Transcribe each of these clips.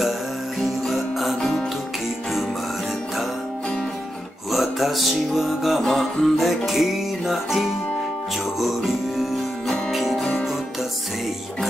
はあの時生まれた私は我慢できない上流の気取った生活。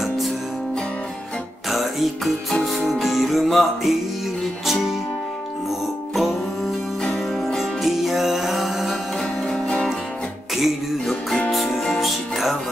退屈すぎる毎日もう嫌絹の靴下は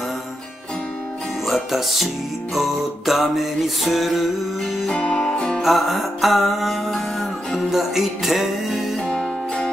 私をダメにする。ああ抱いて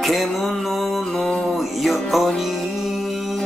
獣のように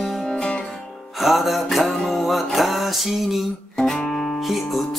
裸の私に火を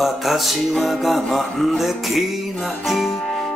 私は我慢できない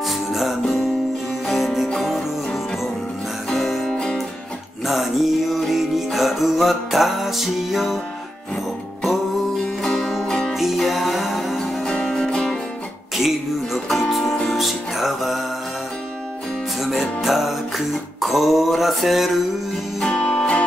砂の上寝転ぶ女が何よりに合う私よもう嫌。絹の靴下は冷たく凍らせる。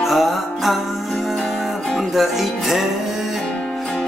ああ抱いて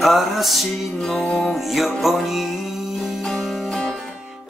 嵐のように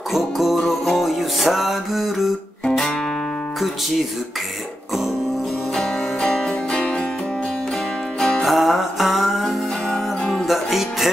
心を揺さぶる口づけを。あんだいて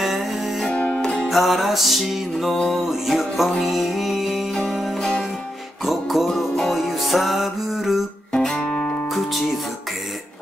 嵐のように心を揺さぶる口づけ